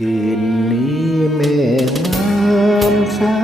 หินนี้แม่งามสา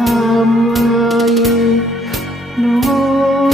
มไยน้อ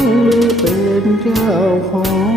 งเป็นเจ้าของ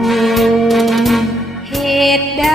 เหตุใด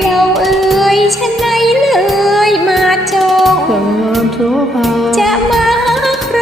เราเอ่ยฉันไหนเลยมาจองตามโสภาจะมาใคร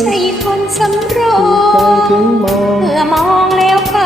ใช่คนสำรองเมื่อมองแล้วไป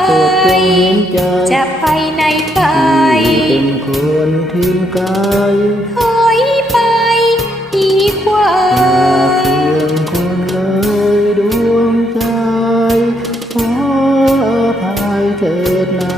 จะไปไหนไป เป็นคนทิ้งกายถอยไปดีกว่าเพียงคนเลยดวงใจขออภัยเถิดนะ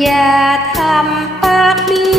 อย่าทำปากดี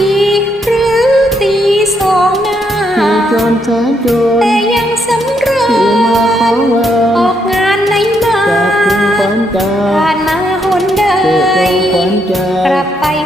หรือตีสองหน้าที่จนแสนจนแต่ยังสำเริที่มาขอญวาออกงานไหนมา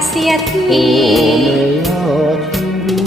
เสียทีโอ้ไม่ยอดชีวิ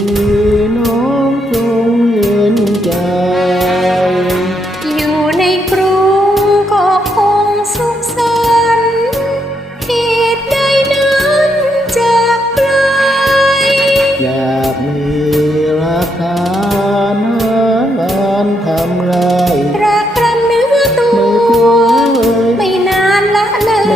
ตน้องจงเย็นใจ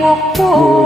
วกว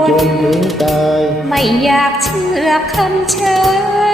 อยู่จนนถึงตายไม่อยากเชื่อคำเช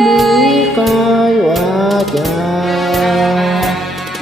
มียกายวาจา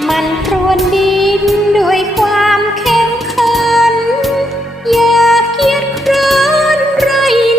มันพรวนดินด้วยความแข็งขัน อย่าเกียจคร้านไร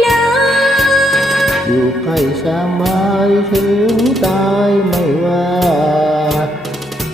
นาอยู่ใกล้สมัยถึงตายไม่ว่า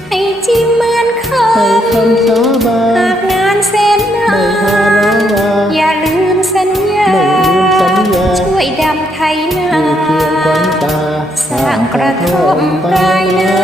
ให้จริงเหมือนคให้คำสาบาำหานกงาน นาอยู่เคียงขวัญตาสร้างกระทงปลายนา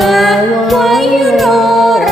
ไว้รอ